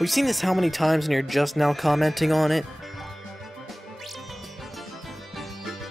We've seen this how many times and you're just now commenting on it?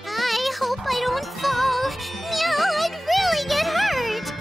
I hope I don't fall. Meow, I'd really get hurt.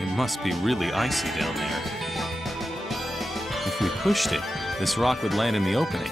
It must be really icy down there. If we pushed it, this rock would land in the opening.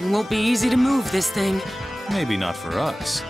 It won't be easy to move this thing. Maybe not for us,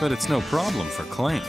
but it's no problem for Klein.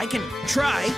I can try.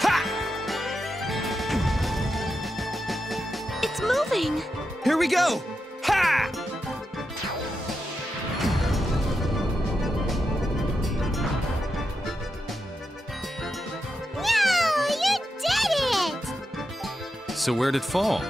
Ha! It's moving. Here we go. Ha! Meow, you did it! So where'd it fall?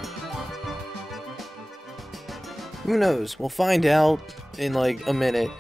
Who knows? We'll find out in like a minute.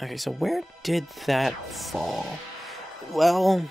Okay, so where did that fall? Well,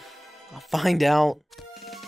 I'll find out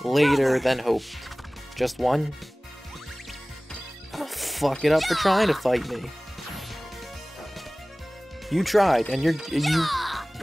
later than hoped. Just one? I'll fuck it up for trying to fight me. You tried, and you're you.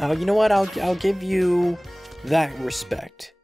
Uh, you know what? I'll I'll give you that respect.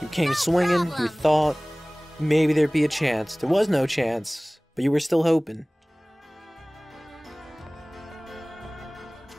You came swinging. You thought maybe there'd be a chance. There was no chance, but you were still hoping.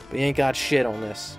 But you ain't got shit on this.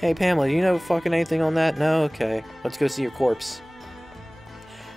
Hey Pamela, you know fucking anything on that? No? Okay. Let's go see your corpse.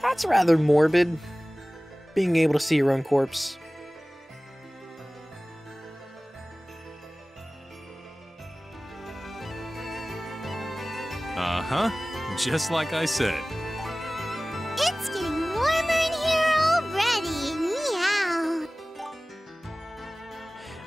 That's rather morbid. Being able to see your own corpse. Uh huh. Just like I said.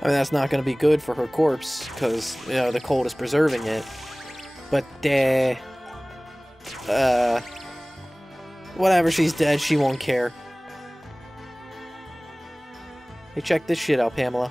I mean, that's not going to be good for her corpse, because, you know, the cold is preserving it. But, uh... Uh... Whatever, she's dead, she won't care. Hey, check this shit out, Pamela.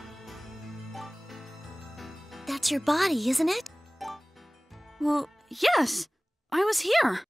That's your body, isn't it? Well, yes. I was here.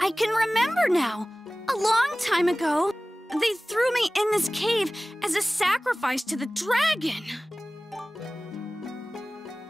I can remember now. A long time ago, they threw me in this cave as a sacrifice to the dragon.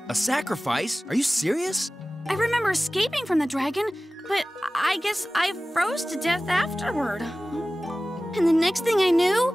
A sacrifice? Are you serious? I remember escaping from the dragon, but I guess I froze to death afterward. And the next thing I knew,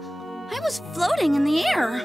I was floating in the air.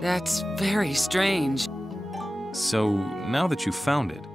That's very strange. So now that you've found it,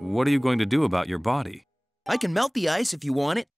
what are you going to do about your body? I can melt the ice if you want it.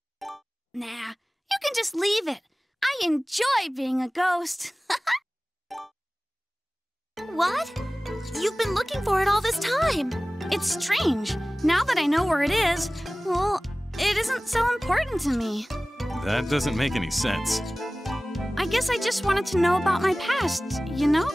Nah, you can just leave it. I enjoy being a ghost. What? You've been looking for it all this time. It's strange. Now that I know where it is, well, it isn't so important to me. That doesn't make any sense. I guess I just wanted to know about my past, you know?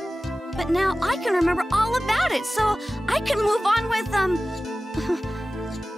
But now I can remember all about it, so I can move on with, um,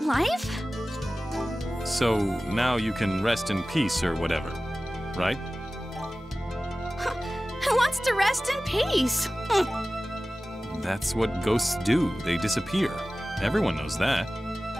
life? So now you can rest in peace or whatever, right? Who wants to rest in peace? Hmm. That's what ghosts do. They disappear. Everyone knows that.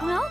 Well,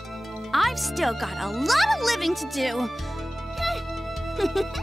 I've still got a lot of living to do.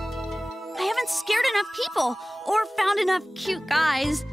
I haven't scared enough people or found enough cute guys.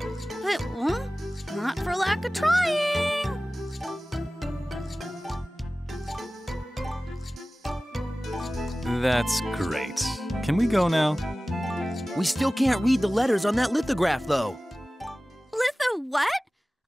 But, well, not for lack of trying. That's great. Can we go now? We still can't read the letters on that lithograph, though. Litho what?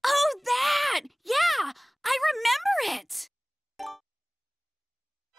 Oh, that! Yeah, I remember it.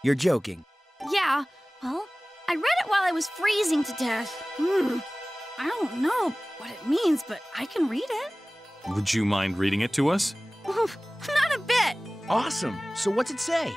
You're joking. Yeah, well, I read it while I was freezing to death. Hmm. I don't know what it means, but I can read it. Would you mind reading it to us? Not a bit. Awesome. So what's it say?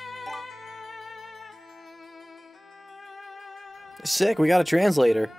Sick, we got a translator.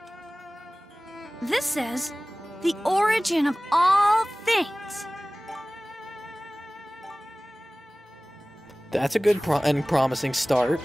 This says, the origin of all things. That's a good pro and promising start.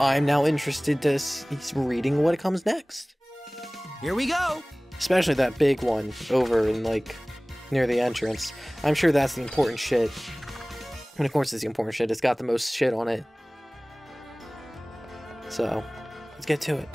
I'm now interested to see reading what comes next. Here we go. Especially that big one over in, like, near the entrance. I'm sure that's the important shit. And of course it's the important shit. It's got the most shit on it. So, let's get to it.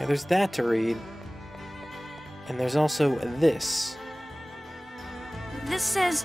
Yeah, there's that to read. And there's also this. This says,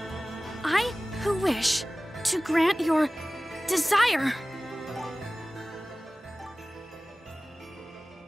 I who wish to grant your desire.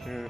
Hmm.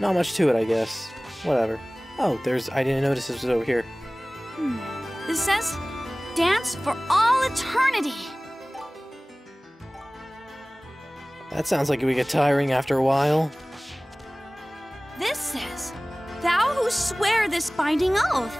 Not much to it, I guess. Whatever. Oh, there's. I didn't notice this was over here. Hmm. This says, dance for all eternity. That sounds like it would get tiring after a while. This says, thou who swear this binding oath.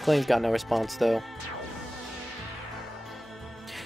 Clayton's got no response, though.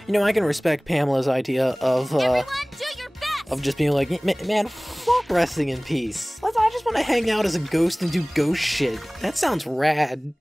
You know, I can respect Pamela's idea of, uh, Everyone, do your best. of just being like, man, fuck resting in peace. I just want to hang out as a ghost and do ghost shit. That sounds rad.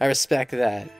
I respect that.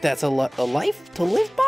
That's a, a life to live by?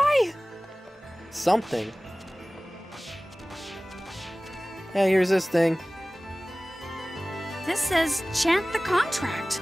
Something. Yeah, here's this thing. This says, chant the contract.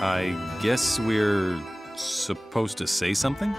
I guess we're supposed to say something?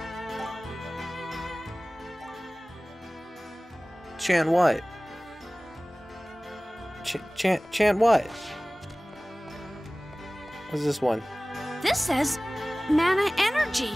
Chant what? Ch- chant, chant what? What's this one? This says, mana energy.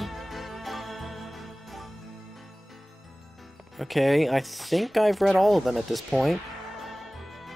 Okay, I think I've read all of them at this point.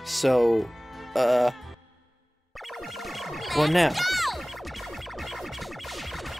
So, uh... What now?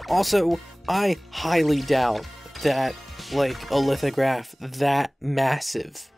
Also, I highly doubt that, like, a lithograph that massive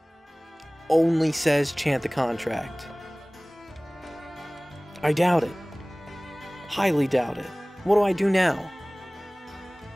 only says chant the contract. I doubt it. Highly doubt it. What do I do now?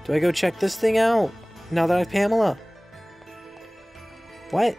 Do I go check this thing out? Now that I have Pamela? What?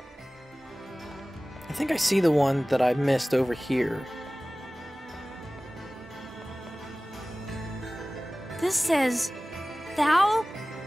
I think I see the one that I missed over here. This says, thou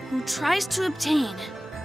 who tries to obtain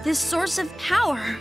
this source of power.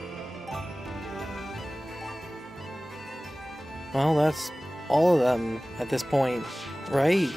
Well, that's all of them at this point, right?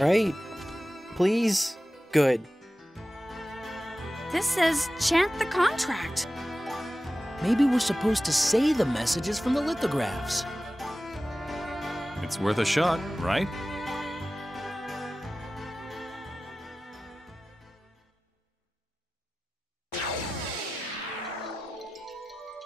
Right? Please? Good. This says, chant the contract. Maybe we're supposed to say the messages from the lithographs. It's worth a shot, right?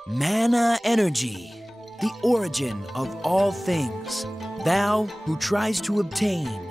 Mana energy, the origin of all things. Thou who tries to obtain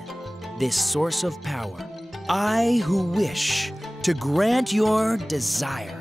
this source of power. I who wish to grant your desire.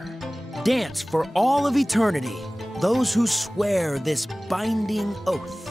Dance for all of eternity. Those who swear this binding oath.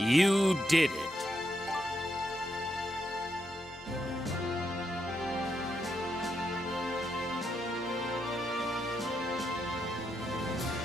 You did it.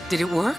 Did it work?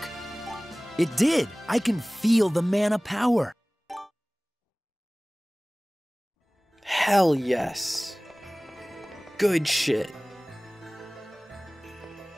It did. I can feel the mana power. Hell yes. Good shit.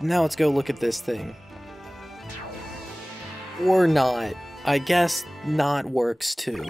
Now let's go look at this thing. Or not. I guess not works too.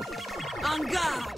On God!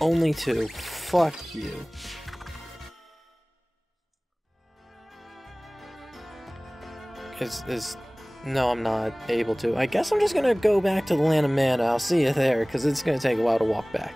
Only two. Fuck you. Is is no, I'm not able to. I guess I'm just gonna go back to the land of mana. I'll see you there, because it's gonna take a while to walk back.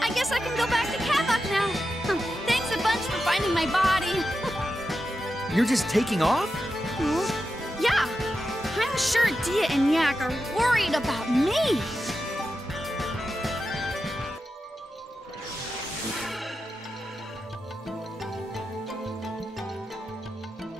I guess I can go back to Kavoc now. Thanks a bunch for finding my body. You're just taking off? Dia and Yak are worried about me.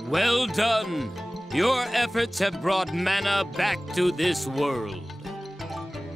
Well done. Your efforts have brought mana back to this world.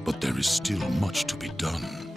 But there is still much to be done.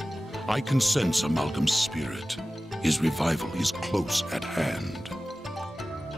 I can sense Amalgam's spirit. His revival is close at hand.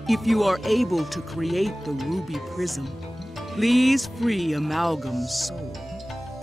If you are able to create the ruby prism, please free Amalgam's soul.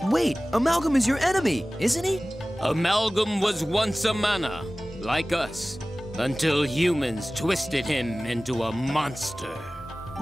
Wait, Amalgam is your enemy, isn't he? Amalgam was once a mana, like us, until humans twisted him into a monster.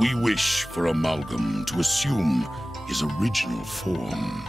We wish for Amalgam to assume his original form.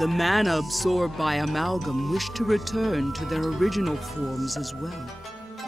The mana absorbed by Amalgam wish to return to their original forms as well.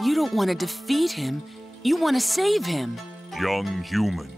You don't want to defeat him. You want to save him. Young humans,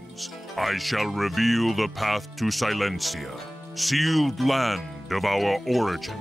I shall reveal the path to Silencia, sealed land of our origin.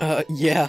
Uh, yeah.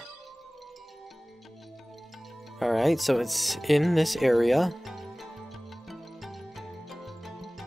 Alright, so it's in this area.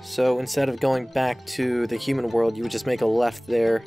So instead of going back to the human world, you would just make a left there.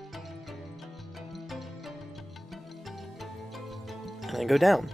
And then go down.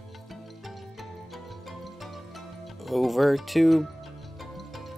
Over to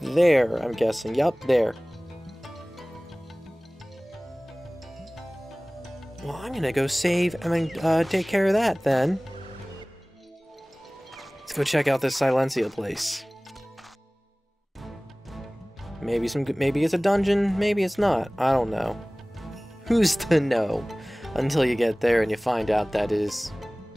there, I'm guessing. Yup, there. Well, I'm gonna go save and then uh, take care of that then. Let's go check out this Silencia place. Maybe some, maybe it's a dungeon, maybe it's not. I don't know. Who's to know? Until you get there and you find out that is.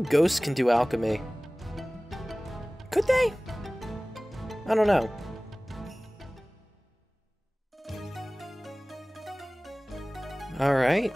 If ghosts can do alchemy. Could they? I don't know. Alright.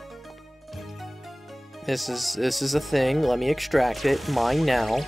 This is this is a thing. Let me extract it. Mine now.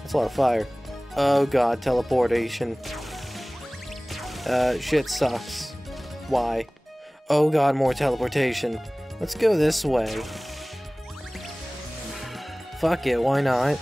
That's a lot of fire. Oh god, teleportation. Uh, shit sucks. Why? Oh god, more teleportation. Let's go this way. Fuck it, why not?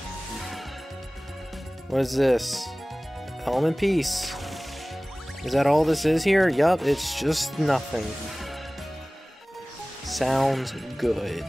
What is this? Calm and peace. Is that all this is here? Yup, it's just nothing. Sounds good.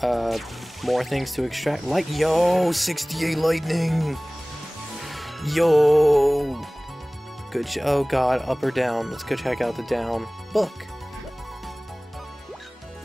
Uh, more things to extract. Light. Yo, 68 lightning. Yo. Good. Oh god, up or down? Let's go check out the down. Look.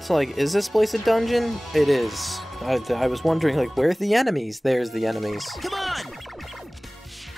It's like, is this place a dungeon? It is. I, I was wondering, like, where's the enemies? There's the enemies. Come on!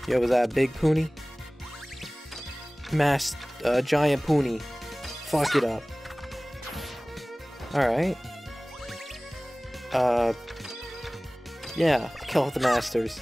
Yo, was that a big pony? Mass, uh, giant Puni. Fuck it up. Alright. Uh, yeah, kill the masters.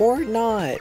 Or not.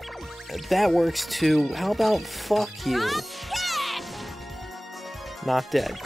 That works too. How about fuck you? Not dead.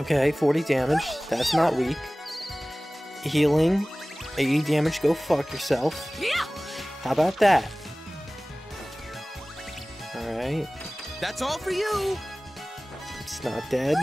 Okay, 40 damage. That's not weak. Healing. 80 damage. Go fuck yourself. How about that? Alright. That's all for you! It's not dead.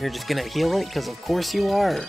You're just gonna heal it? Because of course you are.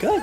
Good.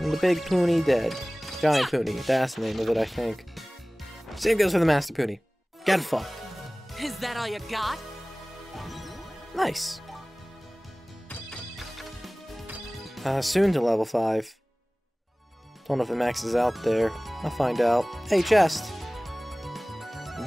And the big Puni dead. Giant Puni. That's the name of it, I think. Same goes for the Master Puni. Get fucked. Is that all you got? Nice. Uh, soon to level 5. Don't know if it maxes out there. I'll find out. Hey, chest!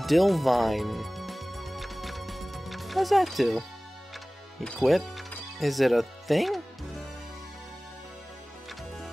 Dilvine. What does that do? Equip? Is it a thing?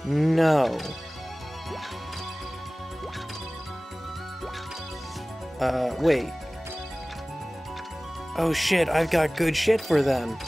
No. Uh, wait. Oh shit, I've got good shit for them.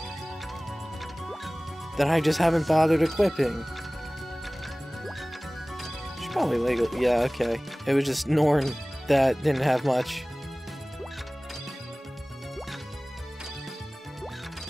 That I just haven't bothered equipping. Should probably legal. Yeah, okay. It was just Norn that didn't have much.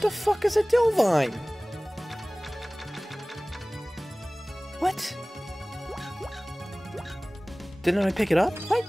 The fuck is a Dilvine? What? Didn't I pick it up? What?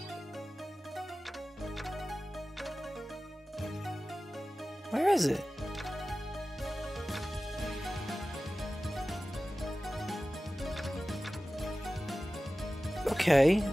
Okay.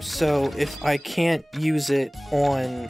So if I can't use it on...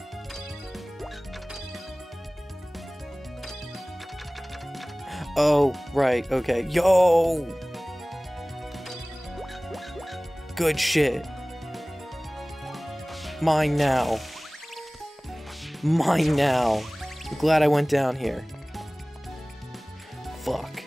Oh, right, okay. Yo! Good shit. Mine now. Mine now. Glad I went down here. Fuck.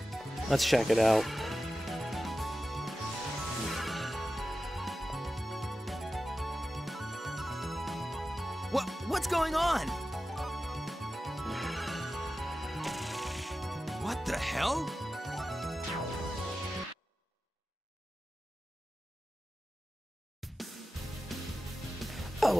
Let's check it out.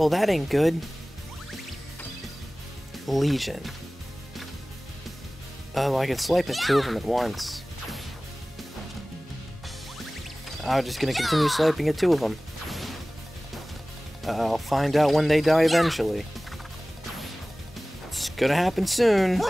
Well, that ain't good. Legion. Oh, I can swipe at two of them at once. I'm just gonna continue swiping at two of them. I'll find out when they die eventually. It's gonna happen soon.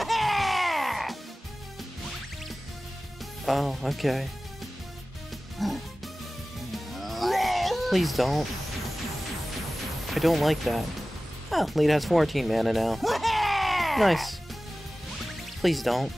Oh, okay. Please don't. I don't like that. Oh, lead has 14 mana now. Nice. Please don't.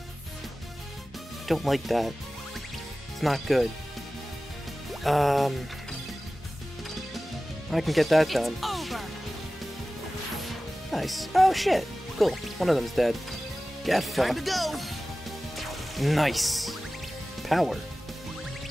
I don't like that. It's not good. Um... I can get that done. Nice. Oh shit. Cool. One of them's dead. Get fucked. Nice. Power.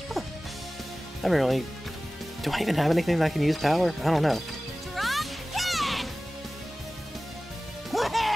Huh. I haven't really... Do I even have anything that can use power? I don't know.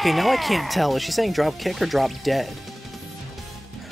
Okay, now I can't tell. Is she saying drop kick or drop dead?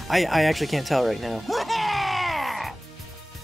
I, I actually can't tell right now.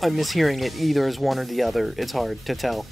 I'm mishearing it either as one or the other. It's hard to tell.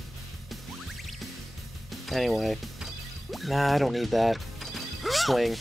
Anyway. Nah, I don't need that. Swing.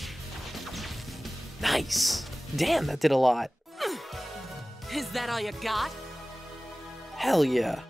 Nice! Damn, that did a lot. Is that all you got? Hell yeah.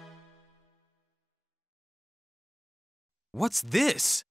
What's this?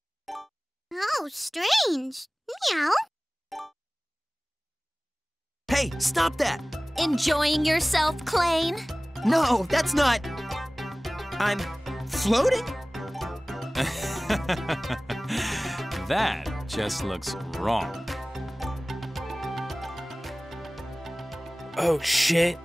Oh, strange. Meow. Hey, stop that! Enjoying yourself, Klein? No, that's not. I'm floating? that just looks wrong. Oh shit.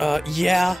Uh, yeah.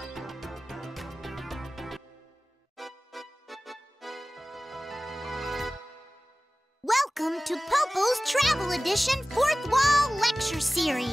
Edition Fourth Wall Lecture Series.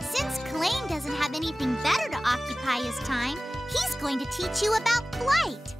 Since Klein doesn't have anything better to occupy his time, he's going to teach you about flight.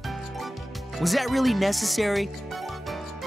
Was that really necessary?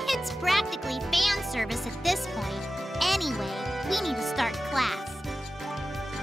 It's practically fan service at this point. Anyway, we need to start class.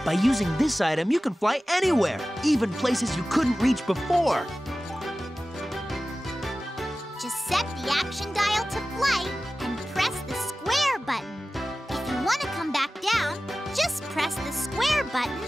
By using this item, you can fly anywhere, even places you couldn't reach before.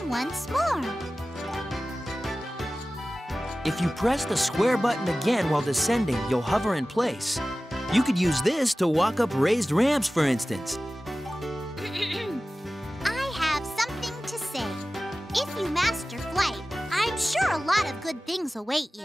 Once more. If you press the square button again while descending, you'll hover in place. You could use this to walk up raised ramps, for instance. I have something to say. If you master flight, I'm sure a lot of good things await you.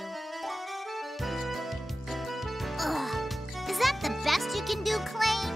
Ugh. Is that the best you can do, Klein?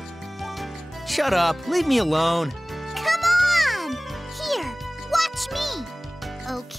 Shut up, leave me alone.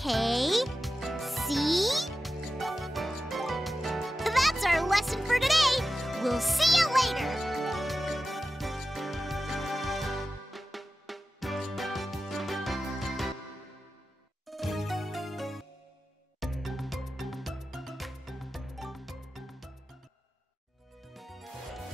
Okay. See? That's our lesson for today. We'll see you later.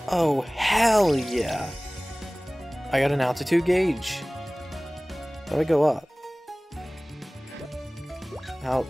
Oh, hell yeah. I got an altitude gauge. How do I go up? How...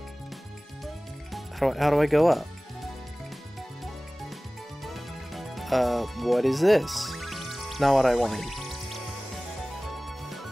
How do I, how do I go up? Uh, what is this? Not what I wanted.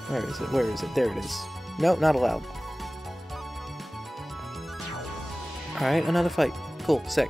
Where is it? Where is it? There it is. No, not allowed. Alright, another fight. Cool, sick.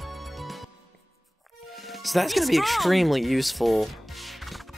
So that's going to be extremely useful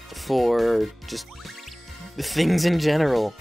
for just the things in general.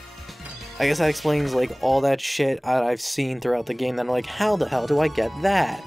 I guess that explains like all that shit I- I've seen throughout the game. That I'm like, how the hell do I get that?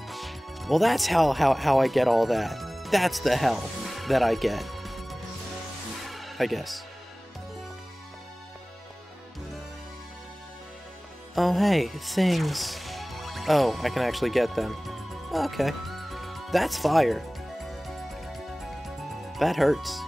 Well, that's how how how I get all that. That's the hell that I get. I guess. Oh hey, things. Oh, I can actually get them. Okay. That's fire. That hurts.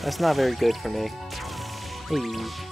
That's not very good for me. Hey.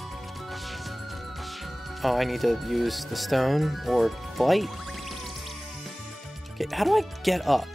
Oh, I need to use the stone or flight. Okay, how do I get up?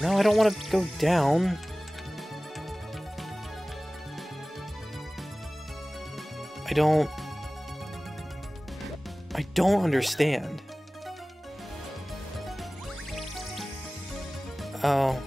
No, I don't want to go down. I don't... I don't understand. Oh.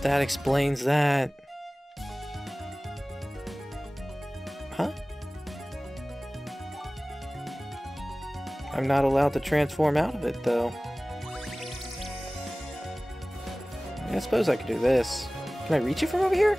That explains that. I'm not allowed to transform out of it, though. I suppose I could do this. Can I reach it from over here?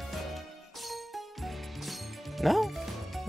No?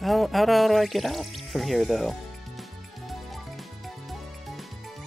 How, how, how do I get out from here, though?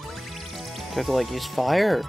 Do I have to, like, use fire?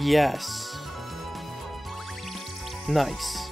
Yes. Nice.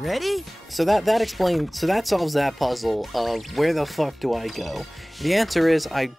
Ready? So that that explains. So that solves that puzzle of where the fuck do I go? The answer is I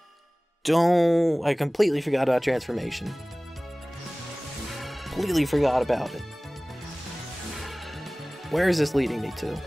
don't. I completely forgot about transformation. Completely forgot about it. Where is this leading me to?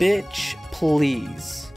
Bitch, please.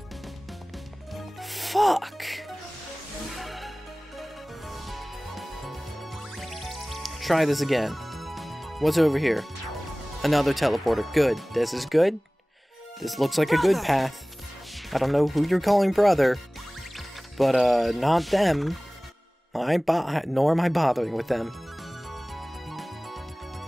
Fuck. Try this again. What's over here? Another teleporter. Good. This is good. This looks like a good path. I don't know who you're calling brother, but uh, not them. I bo- nor am I bothering with them.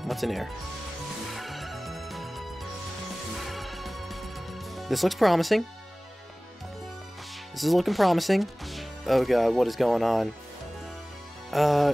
What's in here? This looks promising. This is looking promising. Oh god, what is going on? Uh,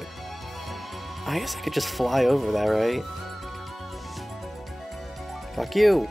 I guess I could just fly over that, right? Fuck you.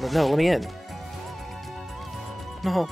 No, no, let me in. No.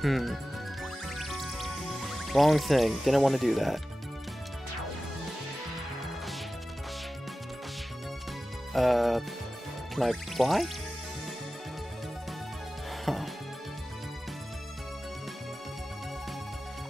Hmm. Wrong thing. Didn't want to do that. Uh, can I fly?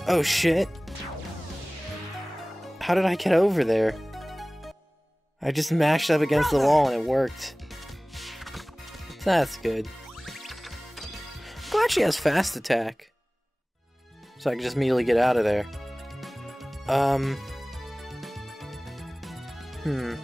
Oh shit. How did I get over there? I just mashed up against the wall and it worked. That's good. I'm glad she has fast attack. So I can just immediately get out of there. Um. Hmm.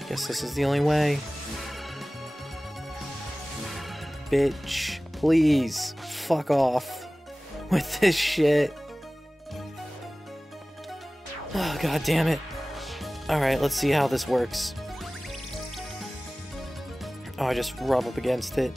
I guess this is the only way. Bitch, please, fuck off with this shit. Oh, god damn it. Alright, let's see how this works. Oh, I just rub up against it.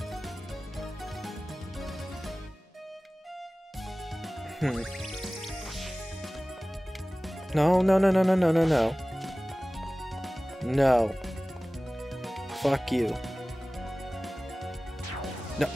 Hmm. No, no, no, no, no, no, no, no. No. Fuck you. No.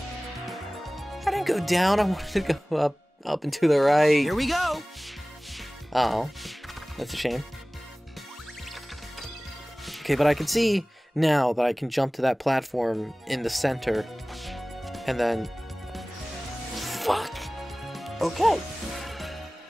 I didn't go down, I wanted to go up, up and to the right. Here we go. Oh. That's a shame. Okay, but I can see now that I can jump to that platform in the center. And then... Fuck! Okay.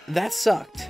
That sucked.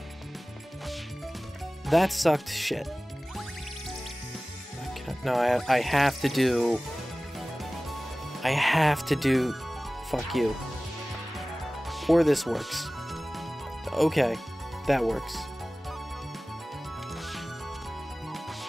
That sucked shit. I No, I, I have to do... I have to do... Fuck you. Or this works. Okay, that works.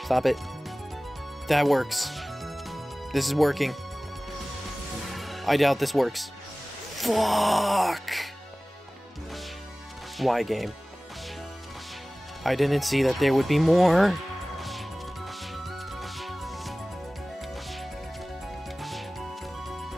Stop it. That works. This is working. I doubt this works. Fuck! Why game? I didn't see that there would be more.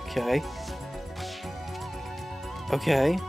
Okay. Okay.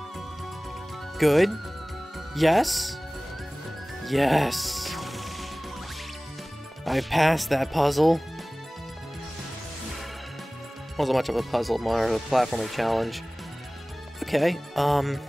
Good. Yes. Yes. I passed that puzzle. Wasn't much of a puzzle, more of a platforming challenge. Okay, um...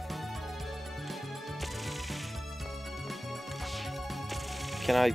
Can I...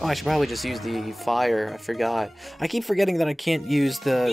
Oh, I should probably just use the fire. I forgot. I keep forgetting that I can't use the...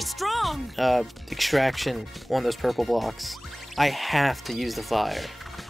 Uh, extraction on those purple blocks. I have to use the fire.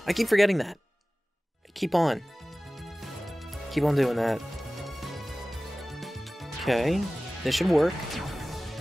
I keep forgetting that. Keep on. Keep on doing that. Okay, this should work.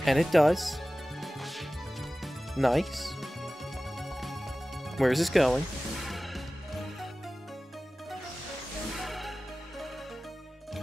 And it does. Nice. Where is this going?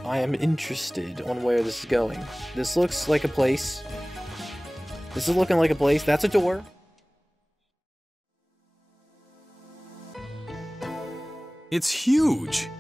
I am interested on where this is going. This looks like a place. This is looking like a place. That's a door. It's huge.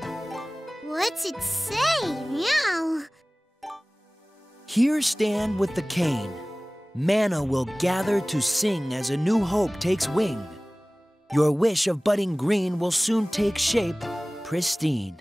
What's it say? Meow. Here stand with the cane. Mana will gather to sing as a new hope takes wing. Your wish of budding green will soon take shape, pristine.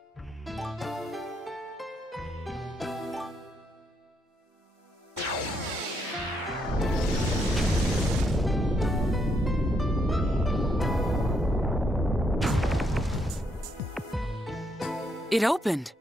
It opened.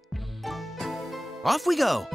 Off we go.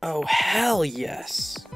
Oh, hell yes.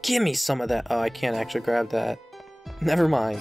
Give me some of that. Oh, I can't actually grab that. Never mind.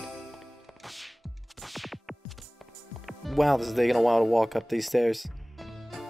Wow, this is taking a while to walk up these stairs.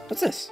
What's this?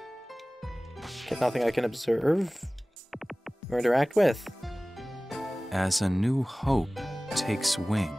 Get nothing I can observe or interact with. As a new hope takes wing.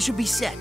Should be set.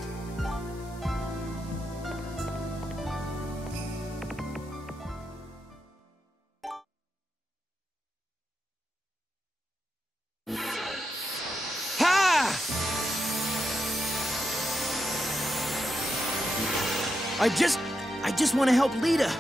I just, I just want to help Lita.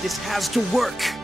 This has to work.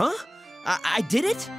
Huh? I, I did it?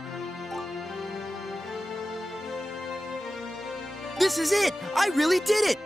This is it! I really did it!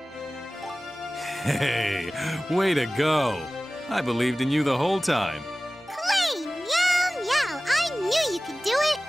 Hey, way to go. I believed in you the whole time. Clay, meow, meow. I knew you could do it.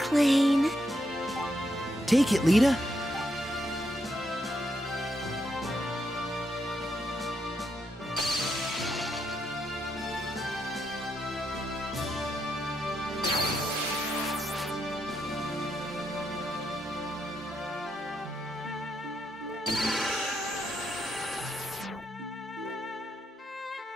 Klein. Take it, Lita.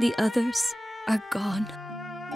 The others are gone.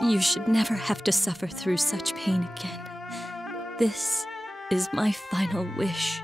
You should never have to suffer through such pain again. This is my final wish.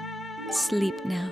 Sleep now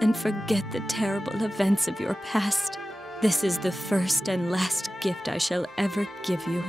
and forget the terrible events of your past. This is the first and last gift I shall ever give you.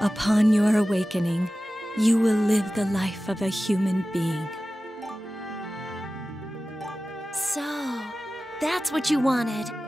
Upon your awakening, you will live the life of a human being. So, that's what you wanted.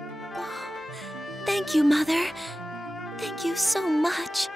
Thank you, Mother. Thank you so much.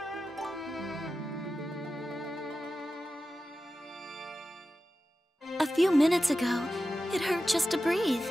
A few minutes ago, it hurt just to breathe.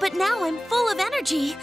But now I'm full of energy.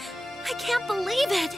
I can't believe it.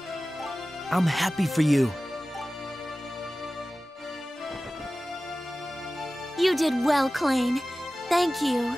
I'm happy for you. You did well, Klein. Thank you.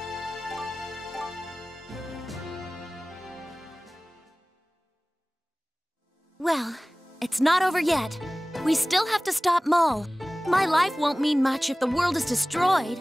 Well, it's not over yet. We still have to stop Mull. My life won't mean much if the world is destroyed.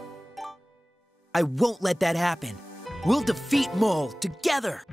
I won't let that happen. We'll defeat Mull together.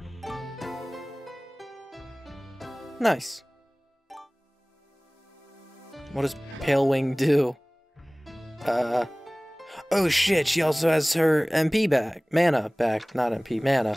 Nice. What does Pale Wing do? Uh. Oh shit, she also has her MP back. Mana back. Not MP, mana.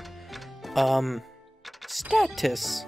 Um. Status.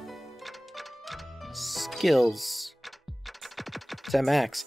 Skills. That max?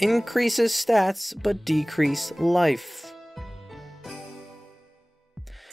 Increases stats, but decrease life.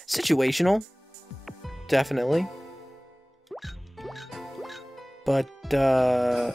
Situational. Definitely. But, uh...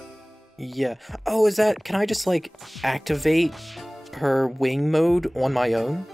Yeah. Oh, is that... Can I just, like, activate her wing mode on my own?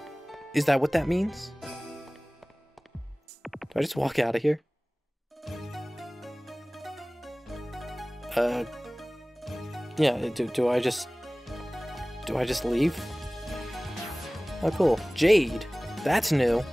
Is that what that means? Do I just walk out of here? Uh... Yeah, do, do I just... Do I just leave? Oh, cool. Jade. That's new.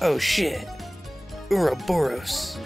Oh, shit. Ouroboros.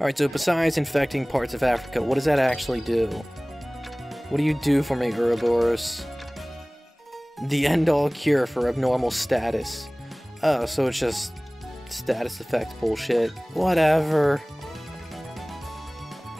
Alright, so besides infecting parts of Africa, what does that actually do? What do you do for me, Ouroboros? The end-all cure for abnormal status. Oh, so it's just status effect bullshit. Whatever.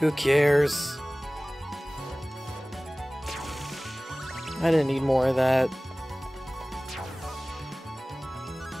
Who cares? I didn't need more of that.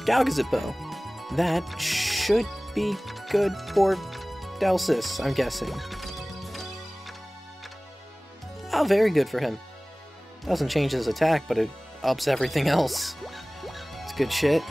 Galgazet bow. That should be good for Delsus, I'm guessing. Oh, very good for him. Doesn't change his attack, but it ups everything else. It's good shit.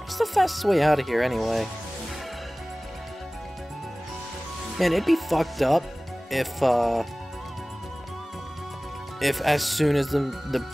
What's the fastest way out of here, anyway? Man, it'd be fucked up if, uh... If as soon as the... the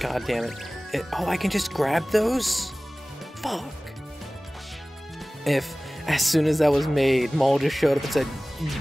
God damn it. it oh, I can just grab those? Fuck. If as soon as that was made, Mull just showed up and said,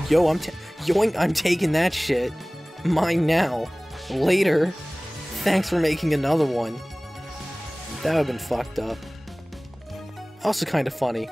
Yo, I'm yoink, I'm taking that shit. Mine now. Later. Thanks for making another one. That would have been fucked up. Also kinda funny.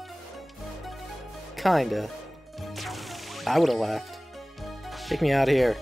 Kinda. I would have laughed. Take me out of here.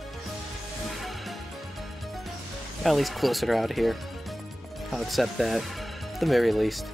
At least closer out of here. I'll accept that. At the very least.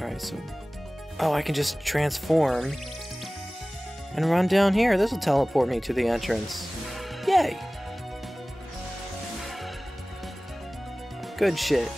Alright, so... Oh, I can just transform and run down here. This will teleport me to the entrance. Yay! Good shit.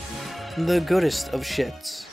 The goodest of shits.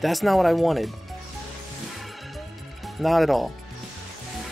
That's not what I wanted. Not at all.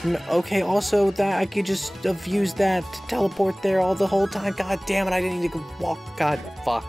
N okay, also that I could just have used that to teleport there all the whole time. God damn it, I didn't need to walk. God, fuck.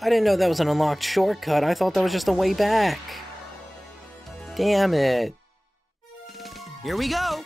I didn't know that was an unlocked shortcut. I thought that was just a way back. Damn it. Here we go.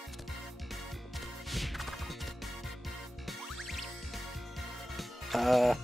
Uh,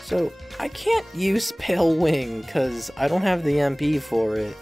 so I can't use Pale Wing because I don't have the MP for it.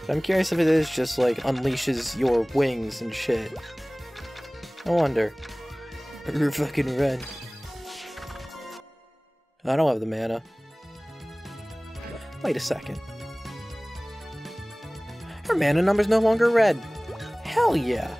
But I'm curious if it is just like unleashes your wings and shit. I wonder. You're fucking run. I don't have the mana. Wait a second. Her mana number's no longer red. Hell yeah.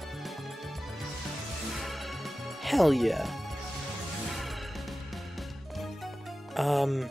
Hell yeah. Um,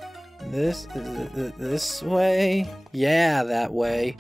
this, this way? Yeah, that way.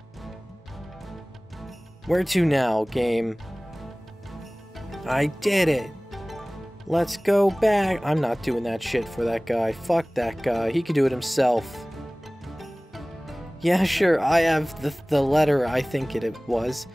Where to now, game? I did it! Let's go back. I'm not doing that shit for that guy. Fuck that guy. He can do it himself. Yeah, sure, I have the, the letter I think it, it was.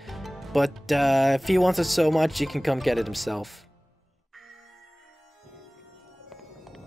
But uh, if he wants it so much, he can come get it himself.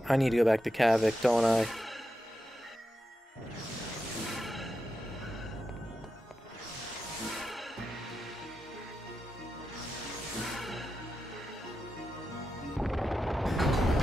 I need to go back to Kavoc, don't I?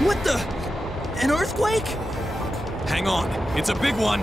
What the? An earthquake? Hang on, it's a big one.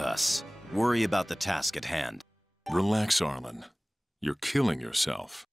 With us. Worry about the task at hand. Relax, Arlin. You're killing yourself.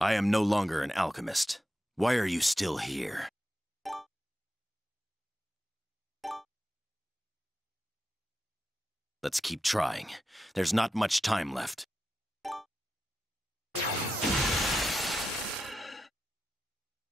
I am no longer an alchemist. Why are you still here? Let's keep trying. There's not much time left.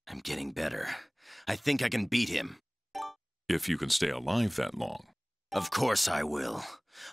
I'm getting better. I think I can beat him. If you can stay alive that long. Of course I will.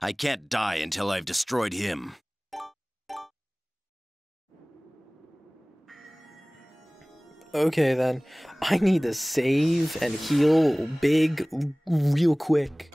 I can't die until I've destroyed him. Okay then, I need to save and heal big real quick.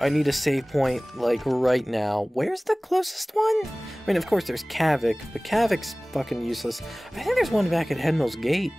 I need a save point, like, right now. Where's the closest one? I mean, of course there's Kavoc, but Kavoc's fucking useless. I think there's one back at Headmill's Gate.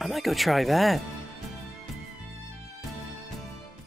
I might go try that.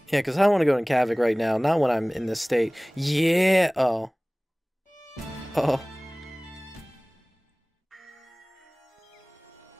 Yeah, because I want to go in Kavoc right now, not when I'm in this state. Yeah! Oh. Oh.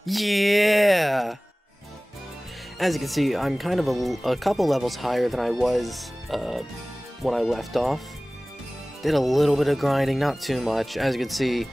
Yeah! As you can see, I'm kind of a, a couple levels higher than I was uh, when I left off. Did a little bit of grinding, not too much. As you can see,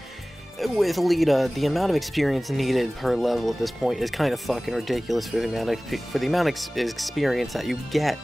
with Lita, the amount of experience needed per level at this point is kind of fucking ridiculous for the amount of for the amount of experience that you get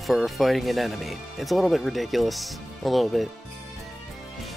for fighting an enemy. It's a little bit ridiculous, a little bit.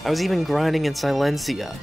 I was even grinding in Silencia.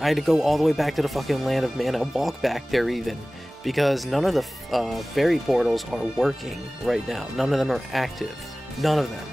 I had to go all the way back to the fucking land of mana, walk back there even, because none of the uh, fairy portals are working right now. None of them are active. None of them.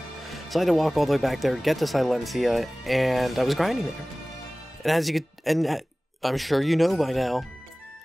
So I had to walk all the way back there, get to Silencia, and I was grinding there. And as you could, and uh, I'm sure you know by now,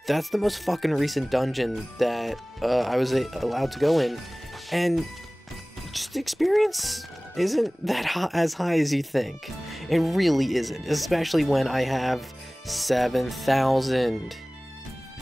that's the most fucking recent dungeon that uh, I was a- allowed to go in, and just experience isn't that high, as high as you think. It really isn't, especially when I have 7,000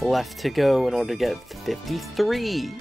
left to go in order to get 53.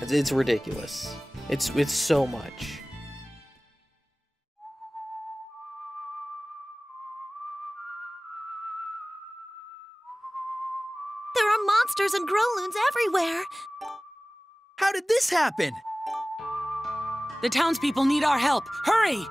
It's, it's ridiculous. It's it's so much. Are monsters and growloons everywhere. How did this happen? The townspeople need our help. Hurry!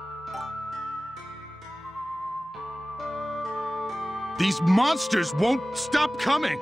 These monsters won't stop coming!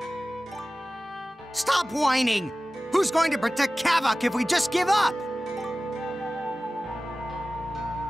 Stop whining! Who's going to protect Kavoc if we just give up?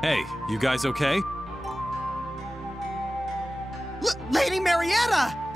Hey, you guys okay? L Lady Marietta!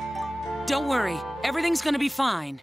Don't worry, everything's gonna be fine.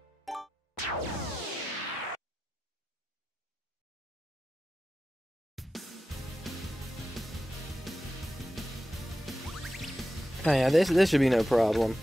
Oh yeah, this this should be no problem.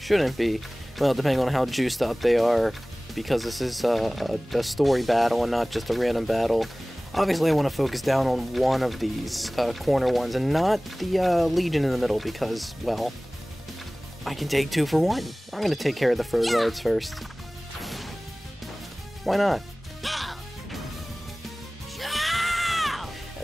Shouldn't be. Well, depending on how juiced up they are, because this is a, a, a story battle and not just a random battle. Obviously, I want to focus down on one of these uh, corner ones and not the uh, Legion in the middle because, well, I can take two for one. I'm to take care of the Frozards first. Why not?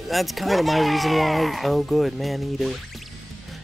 That's kind of my reason why. Oh, good, man eater.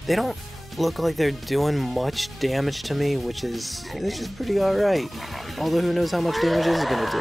They don't look like they're doing much damage to me, which is which is pretty alright. Although who knows how much damage is it gonna do.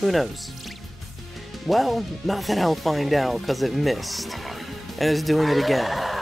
Who knows? Well, not that I'll find out, because it missed. And it's doing it again.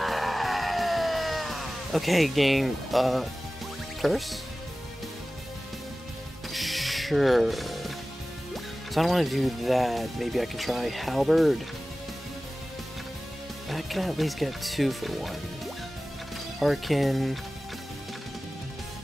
Okay, game, uh, curse? Sure. So I don't want to do that. Maybe I can try Halberd. I can at least get two for one. Harkin.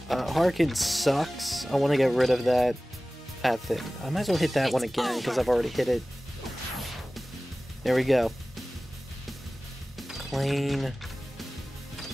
Uh, Harkin sucks. I want to get rid of that that thing. I might as well hit that one again because I've already hit it. There we go. Clean.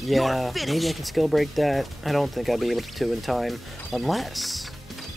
Yeah, maybe I can skill break that. I don't think I'll be able to in time. Unless.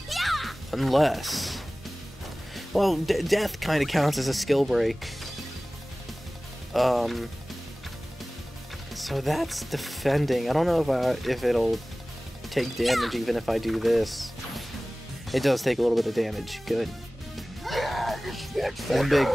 Yeah! Unless. Well, d death kind of counts as a skill break. Um. So that's defending. I don't know if I, if it'll take damage even if I do this. It does take a little bit of damage. Good. One big.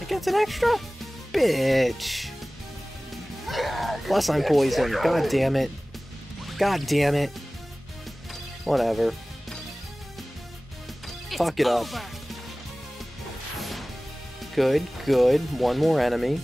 It gets an extra? Bitch. Plus I'm poisoned. God damn it. God damn it. Whatever. Fuck it up. Good, good. One more enemy.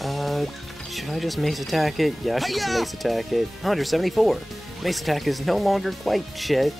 Uh, should I just mace attack it? Yeah, I should just mace attack it. 174. Mace attack is no longer quite shit.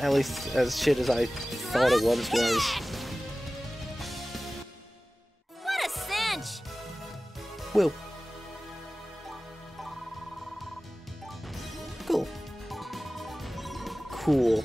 At least as shit as I thought it once was. What a cinch! Will. Cool.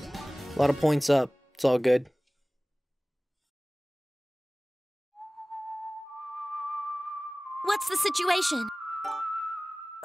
A lot of points up. It's all good. What's the situation?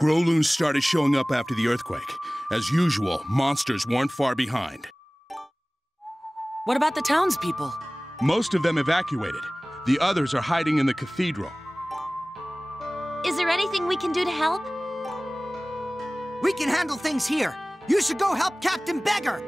Growloons started showing up after the earthquake. As usual, monsters weren't far behind. What about the townspeople? Most of them evacuated. The others are hiding in the cathedral. Is there anything we can do to help? We can handle things here. You should go help Captain Beggar.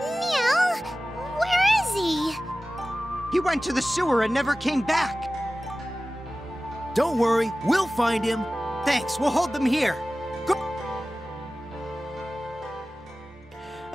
Meow? Where is he? He went to the sewer and never came back. Don't worry, we'll find him. Thanks, we'll hold them here. Go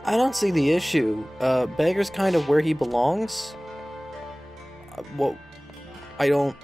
I don't see the issue. Uh, Beggar's kind of where he belongs. Uh, well, I don't.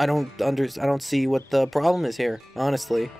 I don't under. I don't see what the problem is here. Honestly,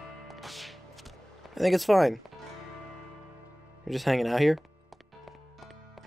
I think it's fine. You're just hanging out here.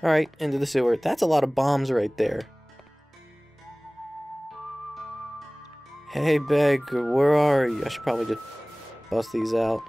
All right, into the sewer. That's a lot of bombs right there. Hey, Beg, where are you? I should probably just bust these out.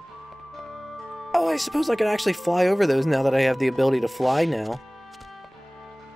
Oh, I suppose I could actually fly over those now that I have the ability to fly now.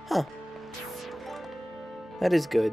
Huh. That is good.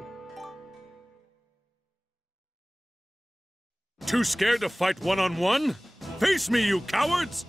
Too scared to fight one-on-one? Face me, you cowards!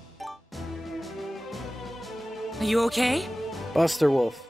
Are you okay? Buster Wolf.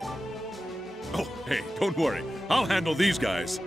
Oh, hey, don't worry. I'll handle these guys.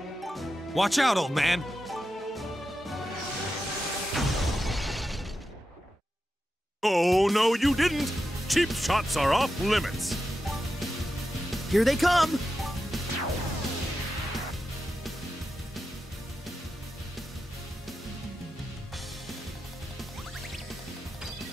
Watch out, old man! Oh, no, you didn't! Cheap shots are off limits. Here they come!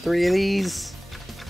Three of these?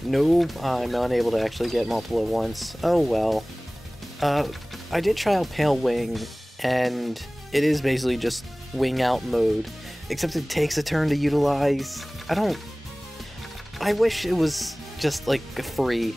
Nope, I'm unable to actually get multiple at once. Oh well. Uh, I did try out Pale Wing, and it is basically just wing out mode, except it takes a turn to utilize. I don't... I wish it was just, like, free.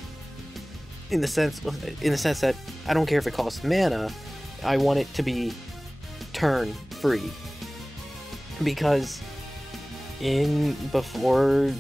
In the sense, in the sense that I don't care if it costs mana, I want it to be turn free. Because in before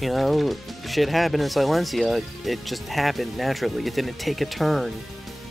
you know, shit happened in Silencia, it just happened naturally. It didn't take a turn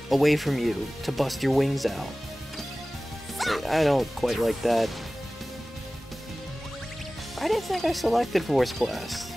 away from you to bust your wings out. I don't quite like that. I didn't think I selected Force Blast.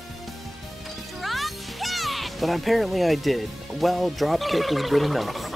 But apparently I did. Well, Dropkick was good enough.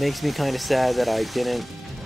Makes me kind of sad that I didn't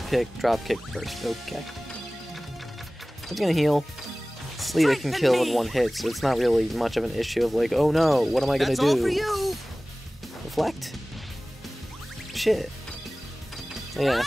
pick Dropkick first. Okay. I'm gonna heal. Lita can kill in one hit, so it's not really much of an issue of like, oh no, what am I gonna That's do? all for you. Reflect? Shit. Yeah.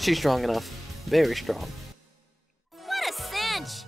She's strong enough. Very strong. What a cinch!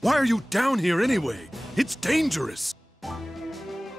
Why are you down here anyway? It's dangerous.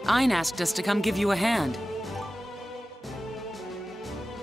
Ein asked us to come give you a hand.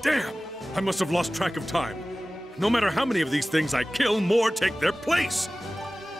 Damn! I must have lost track of time. No matter how many of these things I kill, more take their place.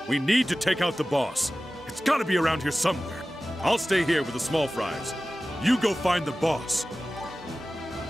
We need to take out the boss. It's gotta be around here somewhere. I'll stay here with the small fries. You go find the boss.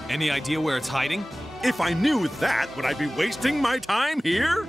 Any idea where it's hiding? If I knew that, would I be wasting my time here?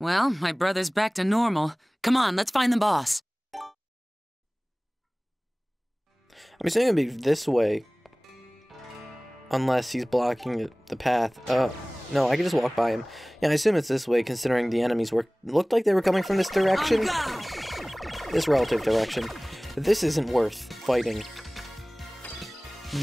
Well, my brother's back to normal. Come on, let's find the boss. I'm assuming it'd be this way. Unless he's blocking the- the path. Uh, No, I can just walk by him. Yeah, I assume it's this way, considering the enemies were looked like they were coming from this direction. This relative direction. This isn't worth fighting.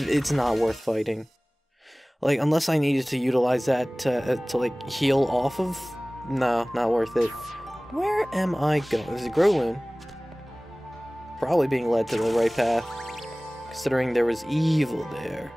It's not worth fighting. Like, unless I needed to utilize that to, uh, to like, heal off of? No, not worth it. Where am I going? Is it Growloon? Probably being led to the right path, considering there was evil there.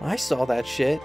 I saw that shit.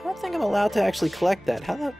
I don't think I'm allowed to actually collect that. How the...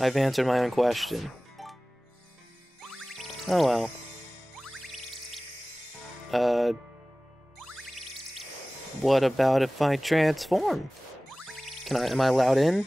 I've answered my own question. Oh well. Uh... What about if I transform? Can I, am I allowed in?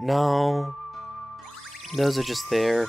No. Those are just there.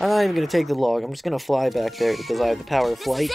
I'm not even gonna take the log, I'm just gonna fly back there because I have the power of flight.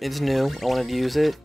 It's new, I wanted to use it.